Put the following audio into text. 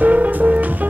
Música